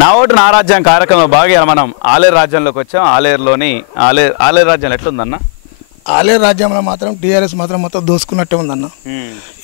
నా ఓటు నా రాజ్యం కార్యక్రమంలో ఇలా మనం ఆలేరు రాజ్యంలోకి వచ్చాం. ఆలేరులోని ఆలేరు ఆలేరు రాజ్యం ఎట్లుందన్న? ఆలయ రాజ్యంలో మాత్రం టీఆర్ఎస్ మాత్రం మొత్తం దోసుకున్నట్టే ఉందన్న.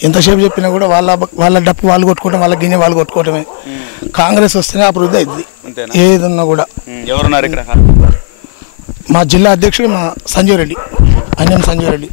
ఎంతసేపు చెప్పినా కూడా వాళ్ళ వాళ్ళ డప్పు వాళ్ళు కొట్టుకోవడం వాళ్ళ గిన్నె వాళ్ళు కొట్టుకోవడమే కాంగ్రెస్ వస్తేనే అభివృద్ధి అయింది అంతేనా? ఏది ఉన్నా కూడా ఎవరున్నారు ఇక్కడ? మా జిల్లా అధ్యక్షుడు మా సంజయ్ రెడ్డి అన్యం సంజయ్ రెడ్డి.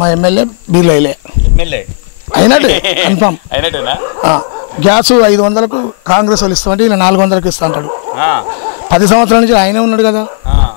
మా ఎమ్మెల్యే బీర్లైలే. ఎమ్మెల్యే? అయినట్టే కన్ఫామ్. అయినట్టేనా? గ్యాస్ ఐదు వందలకు కాంగ్రెస్ వాళ్ళు ఇస్తామంటే ఈయన నాలుగు వందలకు ఇస్తా అంటాడు. పది సంవత్సరాల నుంచి ఆయనే ఉన్నాడు కదా.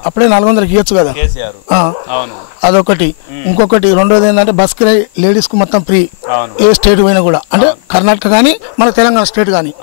అప్పుడే నాలుగు వందలకి ఇవ్వచ్చు కదా. అదొకటి. ఇంకొకటి రెండోది ఏంటంటే బస్ కిరాయి లేడీస్కి మొత్తం ఫ్రీ. ఏ స్టేట్ పోయినా కూడా. అంటే కర్ణాటక కానీ మన తెలంగాణ స్టేట్ కానీ.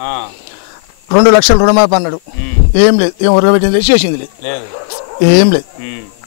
రెండు లక్షల రుణమాఫీ అన్నాడు. ఏం లేదు. ఏం ఉరగబెట్టింది లేదు చేసింది లేదు. ఏం లేదు.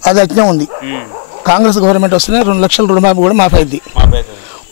అది అట్నే ఉంది. కాంగ్రెస్ గవర్నమెంట్ వస్తేనే రెండు లక్షల రుణమాఫీ కూడా మాఫీ అయింది.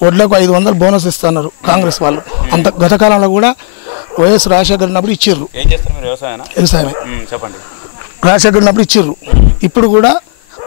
వడ్లకు ఐదు వందలు బోనస్ ఇస్తున్నారు కాంగ్రెస్ వాళ్ళు. అంత గత కాలంలో కూడా వైఎస్ రాజశేఖర్ ఉన్నప్పుడు ఇచ్చిర్రు. వ్యవసాయమే. చెప్పండి. రాజశేఖర్ ఉన్నప్పుడు ఇచ్చిర్రు. ఇప్పుడు కూడా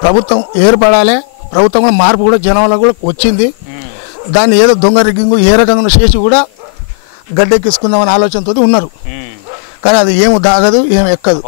ప్రభుత్వం ఏర్పడాలి ప్రభుత్వం కూడా మార్పు కూడా జనంలో కూడా వచ్చింది. దాన్ని ఏదో దొంగ రిగ్గింగ్ ఏ రకంగా చేసి కూడా గడ్డెక్కించుకుందామనే ఆలోచనతో ఉన్నారు. కానీ అది ఏం దాగదు ఏం ఎక్కదు.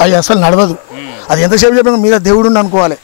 అది అసలు నడవదు. అది ఎంతసేపు చెప్పినా మీద దేవుడు అనుకోవాలి.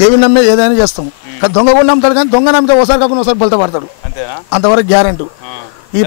దేవుని నమ్మే ఏదైనా చేస్తాం. కానీ దొంగ కూడా నమ్ముతాడు కానీ దొంగ నమ్మితే ఒకసారి కాకుండా ఒకసారి బొలత పడతాడు. అంతవరకు గ్యారెంటీ. ఈ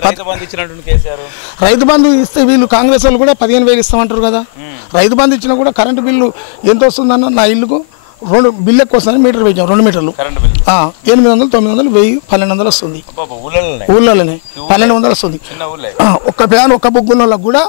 రైతు బంధు ఇస్తే వీళ్ళు కాంగ్రెస్ వాళ్ళు కూడా పదిహేను వేలు ఇస్తామంటారు కదా. రైతు బంధు ఇచ్చినా కూడా కరెంటు బిల్లు ఎంత వస్తుందన్న నా ఇల్లుకు రెండు బిల్లు ఎక్కువ వస్తుందని మీటర్ వేసాం రెండు మీటర్లు. ఎనిమిది వందలు తొమ్మిది వందలు వెయ్యి పన్నెండు వందలు వస్తుంది. ఊళ్ళలోనే పన్నెండు వందలు వస్తుంది. ఒక్క ఫ్యాన్ ఒక్క బొగ్గున్న వాళ్ళకి కూడా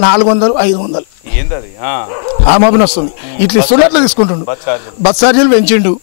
నాలుగు వందలు ఐదు వందలు. ఆ, మోపిన వస్తుంది. ఇట్లా ఇస్తుండే అట్లా తీసుకుంటుండు. బస్ ఛార్జీలు పెంచిండు.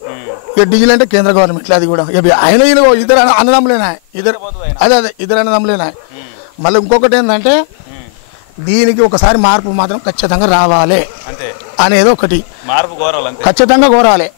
ఇక డీజిల్ అంటే కేంద్ర గవర్నమెంట్ అది కూడా. ఆయన ఈయన ఇద్దరు అన్న- అన్నదమ్ములేనా? ఇద్దరు అదే అదే ఇద్దరు అన్నదమ్ములేనా? మళ్ళీ ఇంకొకటి ఏంటంటే దీనికి ఒకసారి మార్పు మాత్రం ఖచ్చితంగా రావాలి. అనేది ఒకటి. మార్పు కోరాలి అంతే. ఖచ్చితంగా కోరాలి.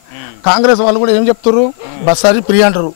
కాంగ్రెస్ వాళ్ళు కూడా ఏం చెప్తారు బస్ ఛార్జీ ఫ్రీ అంటారు.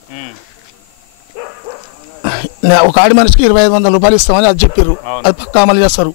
ఒక ఆడి మనిషికి ఇరవై ఐదు వందల రూపాయలు ఇస్తామని అది చెప్పారు. అది పక్కా అమలు చేస్తారు.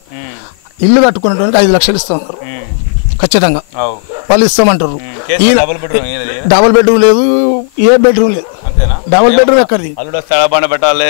ఇల్లు కట్టుకున్నటువంటి ఐదు లక్షలు ఇస్తామన్నారు ఉమ్, ఖచ్చితంగా. వాళ్ళు ఇస్తామంటారు. డబుల్ బెడ్రూమ్ లేదు ఏ బెడ్రూమ్ లేదు. డబుల్ బెడ్రూమ్ ఎక్కడిది? బండ పెట్టాలి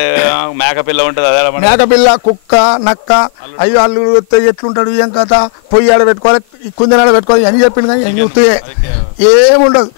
మేక పిల్ల ఉంటుంది మేకపిల్ల కుక్క నక్క అయ్యో అల్లుడు వస్తే ఎట్లుంటాడు ఏం కథ? పొయ్యి ఆడ పెట్టుకోవాలి ఈ కుందనాడ పెట్టుకోవాలి అని చెప్పింది కానీ అన్ని ఉత్తుయే ఏముండదు.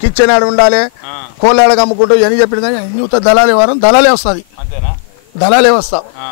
కిచెన్ ఆడ ఉండాలి ఆ, కోళ్ళాడకి అమ్ముకుంటూ అని చెప్పింది కానీ అన్ని ఉత్త దళాలే వారం దళాలే వస్తుంది. దళాలే వస్తా ఆ,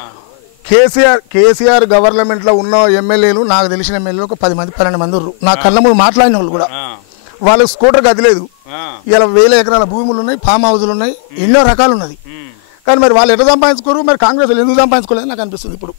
కేసీఆర్ కేసీఆర్ గవర్నమెంట్లో ఉన్న ఎమ్మెల్యేలు నాకు తెలిసిన ఎమ్మెల్యేలు ఒక పది మంది పన్నెండు మంది ఉన్నారు నా కళ్ళ ముందు మాట్లాడిన వాళ్ళు కూడా. వాళ్ళకి స్కూటర్ గది లేదు ఆ, ఇలా వేల ఎకరాల భూములు ఉన్నాయి ఫామ్ హౌజులు ఉన్నాయి ఎన్నో రకాలు ఉన్నది. కానీ మరి వాళ్ళు ఎట్లా సంపాదించుకోరు? మరి కాంగ్రెస్ వాళ్ళు ఎందుకు సంపాదించుకోలేదు నాకు అనిపిస్తుంది ఇప్పుడు?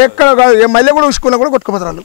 ఎక్కడ మళ్ళీ కూడా ఉసుకున్నా కూడా కొట్టుకుపోతారు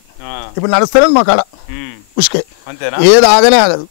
ఇప్పుడు నడుస్తలేదు మా కాడ. ఉసుకే. ఏది ఆగనే ఆగదు.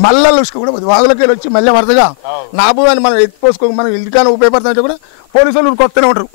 మళ్ళీ ఉసుక కూడా పోతుంది. వాగులకి వచ్చి మళ్ళీ వరదగా నా భూమి మనం ఎత్తిపోసుకో మనం ఇంటికాన ఉపయోగపడుతుంటే కూడా పోలీసు వాళ్ళు కొత్తనే ఉంటారు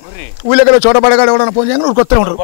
ఊళ్ళకి చోట పడగాడు ఎవడన్నా ఫోన్ చేయగానే కొత్తనే ఉంటారు.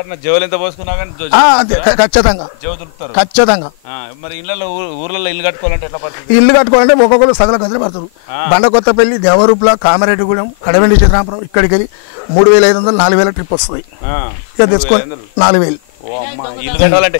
అంతే. ఖచ్చితంగా. ఖచ్చితంగా. ఆ, మరి ఇళ్ళలో ఊ- ఊర్లలో ఇల్లు కట్టుకోవాలంటే ఇల్లు ఒక్కొక్కరు సగల గదిలో పడతారు. బండ కొత్తపల్లి దేవరూపుల కామారెడ్డిగూడెం కడవెండి చిత్రాపురం ఇక్కడికి వెళ్ళి మూడు వేల ఐదు వందలు నాలుగు వేల ట్రిప్ వస్తుంది. ఇక తెచ్చుకొని నాలుగు వేలు.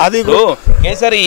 అది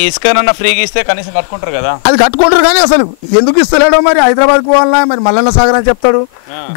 ఇసుకనన్నా ఫ్రీగా ఇస్తే కనీసం కట్టుకుంటారు కదా. అది కట్టుకుంటారు కానీ అసలు ఎందుకు ఇస్తలేడో మరి హైదరాబాద్కి పోవాలన్నా మరి మల్లన్న సాగర్ అని చెప్తాడు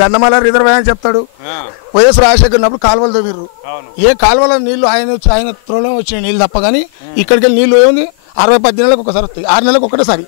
గన్నమల రిజర్వ్ అని చెప్తాడు. ఆ, వైఎస్ రాజశేఖర్ ఉన్నప్పుడు కాలువలు తవ్విర్రు. అవును. ఏ కాలువలో నీళ్ళు ఆయన వచ్చి ఆయన త్రోలో వచ్చిన నీళ్ళు తప్ప కానీ ఇక్కడికి వెళ్ళి నీళ్ళు ఏముంది? అరవై పది నెలలకు ఒకసారి వస్తాయి. ఆరు నెలలకు ఒకటేసారి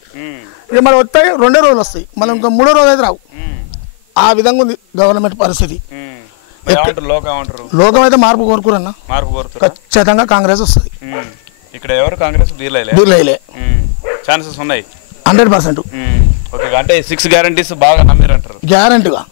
ఇక మరి వస్తాయి రెండే రోజులు వస్తాయి. మనం ఇంకా మూడో రోజు అయితే రావు. ఆ విధంగా ఉంది గవర్నమెంట్ పరిస్థితి. లోకం అయితే మార్పు కోరుకురన్నా. మార్పు కోరుతారు ఖచ్చితంగా కాంగ్రెస్ వస్తుంది. ఇక్కడ ఎవరు కాంగ్రెస్ ఛాన్సెస్ ఉన్నాయి? Hundred percent. ఓకే అంటే సిక్స్ గ్యారంటీస్ బాగా నమ్మిరంటారు. గ్యారంటీగా.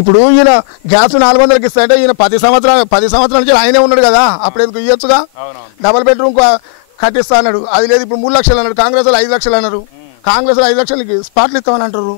ఇప్పుడు ఈయన గ్యాస్ నాలుగు వందలకి ఇస్తాయంటే ఈయన పది సంవత్సరాలు పది సంవత్సరాల నుంచి ఆయనే ఉన్నాడు కదా. అప్పుడు ఎందుకు ఇవ్వచ్చుగా డబల్ బెడ్రూమ్ కట్టిస్తా అన్నాడు. అది లేదు ఇప్పుడు మూడు లక్షలు అన్నాడు కాంగ్రెస్ వాళ్ళు ఐదు లక్షలు అన్నారు. కాంగ్రెస్ ఐదు లక్షలకి స్పాట్లు ఇస్తామని అంటారు.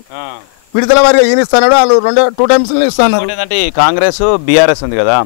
విడుదల వారిగా ఈయన ఇస్తాడు వాళ్ళు రెండు టూ టైమ్స్ ఇస్తా అన్నారు ఇంకోటి ఏంటంటే ఈ కాంగ్రెస్ బీఆర్ఎస్ ఉంది కదా.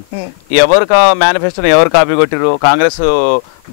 ఎవరు మేనిఫెస్టోని ఎవరు కాపీ కొట్టిరు కాంగ్రెస్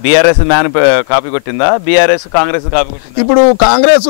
బీఆర్ఎస్ మేనిఫె కాపీ కొట్టిందా? బీఆర్ఎస్ కాంగ్రెస్ కాపీ కొట్టిందా? ఇప్పుడు కాంగ్రెస్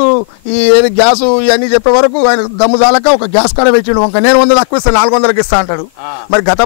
ఈ ఏది గ్యాస్ ఇవన్నీ చెప్పే వరకు ఆయన దమ్ము జాలక ఒక గ్యాస్ కాడ పెట్టిండు. వంక నేను వంద తక్కువ ఇస్తాను నాలుగు వందలకి ఇస్తా అంటాడు. మరి గత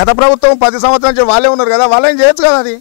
గత ప్రభుత్వం పది సంవత్సరాల నుంచి వాళ్ళే ఉన్నారు కదా వాళ్ళేం చేయొచ్చు కదా అది?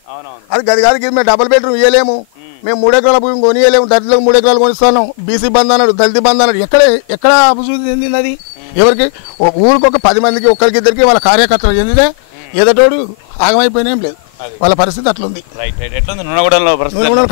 అది గది కాదు ఇది మేము డబుల్ బెడ్రూమ్ ఇవ్వలేము మేము మూడు ఎకరాల భూమి కొనియలేము దళితులకు మూడు ఎకరాలు కొనిస్తాను బీసీ బంద్ అన్నాడు దళిత బంద్ అన్నాడు. ఎక్కడ ఎక్కడ అభివృద్ధి చెందింది అది? ఎవరికి? ఒక ఊరికి ఒక పది మందికి ఒక్కరికి ఇద్దరికి వాళ్ళ కార్యకర్తలు చెందితే ఎదటోడు ఆగమైపోయినేం లేదు. వాళ్ళ పరిస్థితి అట్లుంది.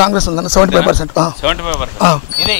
కాంగ్రెస్ ఉందన్న సెవెంటీ ఫైవ్ పర్సెంట్ ఇది?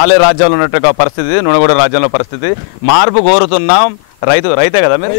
ఆలయ రాజ్యంలో ఉన్నట్టు పరిస్థితి నూనెగూడ రాజ్యంలో పరిస్థితి. మార్పు కోరుతున్నాం రైతు రైతే కదా మీరు.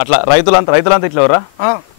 అట్లా రైతులంతా రైతులంతా ఇట్లా ఎవరా?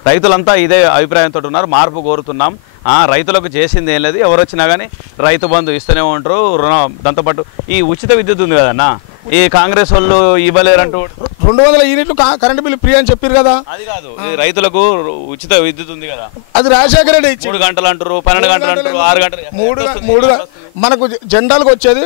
రైతులంతా ఇదే అభిప్రాయంతో ఉన్నారు. మార్పు కోరుతున్నాం. ఆ, రైతులకు చేసింది ఏం లేదు. ఎవరు వచ్చినా కానీ రైతు బంధు ఇస్తూనే ఉంటారు. రుణం దాంతోపాటు ఈ ఉచిత విద్యుత్ ఉంది కదన్నా? ఈ కాంగ్రెస్ వాళ్ళు ఇవ్వలేరంటూ రెండు వందల యూనిట్లు కరెంట్ బిల్లు ఫ్రీ అని చెప్పారు కదా. అది కాదు. రైతులకు ఉచిత విద్యుత్ ఉంది కదా. అది రాజశేఖర రెడ్డి మూడు గంటలు అంటారు పన్నెండు గంటలు అంటారు ఆరు గంటలు మూడు? మూడు మనకు జనరల్గా వచ్చేది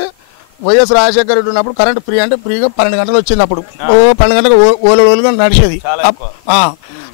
వైఎస్ రాజశేఖర రెడ్డి ఉన్నప్పుడు కరెంట్ ఫ్రీ అంటే ఫ్రీగా పన్నెండు గంటలు వచ్చింది అప్పుడు. ఓ పన్నెండు గంటలకు ఓలు ఓలుగా నడిచేది.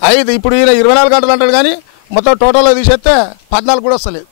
అయితే ఇప్పుడు ఈయన ఇరవై నాలుగు గంటలు అంటాడు కానీ మొత్తం టోటల్గా తీసేస్తే పద్నాలుగు కూడా వస్తలేదు.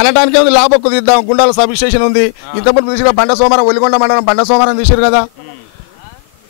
అనటానికి ఉంది లాభక్కు తీద్దాం గుండాల సబ్ స్టేషన్ ఉంది. ఇంతకుముందు తీసిన బండ సోమవారం ఒలిగొండ మండలం బండ సోమవారం తీసారు కదా.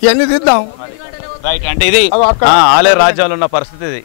ఇవన్నీ తీద్దాం. రైట్. అంటే ఇది ఆలయ రాజ్యాలు ఉన్న పరిస్థితి ఇది.